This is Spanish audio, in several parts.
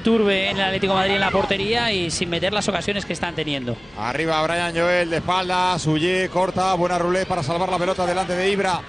Turbe en el Atlético de Madrid en la portería y sin meter las ocasiones que están teniendo. Arriba Brian Joel de espalda, Suye corta, buena rulé para salvar la pelota delante de Ibra.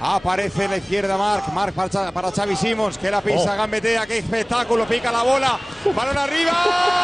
Aparece en la izquierda Marc, Marc para, para Xavi Simons, que la pisa, Oh. gambetea, qué espectáculo, pica la bola, balón arriba,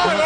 gol, gol,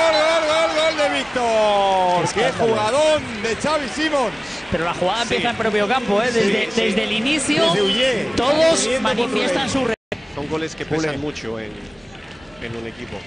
gol, gol de Víctor. Qué escándalo. jugadón de Xavi Simons. Pero la jugada empieza en propio campo, ¿eh? desde, Sí, sí. desde el inicio Desde Ullé. todos manifiestan su re- Son goles que pesan mucho en, en un equipo.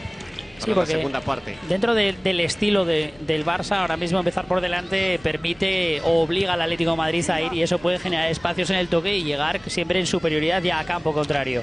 Sí, Para la porque segunda parte. Dentro de- del estilo de- del Barça, ahora mismo empezar por delante permite o obliga al Atlético de Madrid a ir y eso puede generar espacios en el toque y llegar siempre en superioridad ya a campo contrario.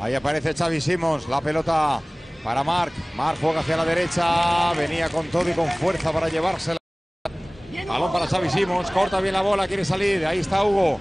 Ahí aparece Xavi Simons, la pelota para Marc. Marc juega hacia la derecha, venía con todo y con fuerza para llevársela. Balón para Xavi Simons, corta bien la bola, quiere salir, ahí está Hugo.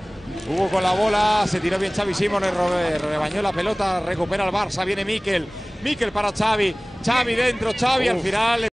Hugo con la bola, se tiró bien Xavi Simons, re- rebañó la pelota, recupera el Barça, viene Miquel. Miquel para Xavi, Xavi dentro, Xavi al final.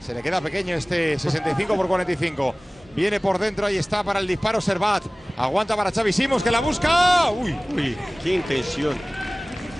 Se le queda pequeño este 65 por 45. Viene por dentro, ahí está para el disparo Servat. Aguanta para Xavi Simons que la busca. Uy, Uy, qué intención.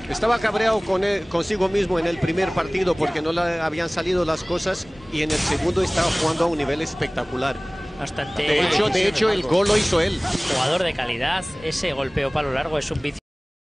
Estaba cabreado con él- consigo mismo en el primer partido porque no le habían salido las cosas y en el segundo estaba jugando a un nivel espectacular. Bastante De hecho, de hecho el gol lo hizo él. jugador de calidad. Ese golpeo palo largo es un vicio.